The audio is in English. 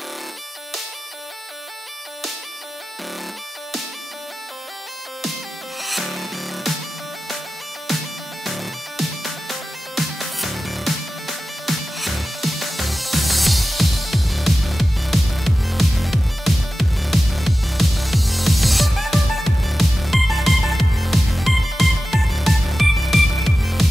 you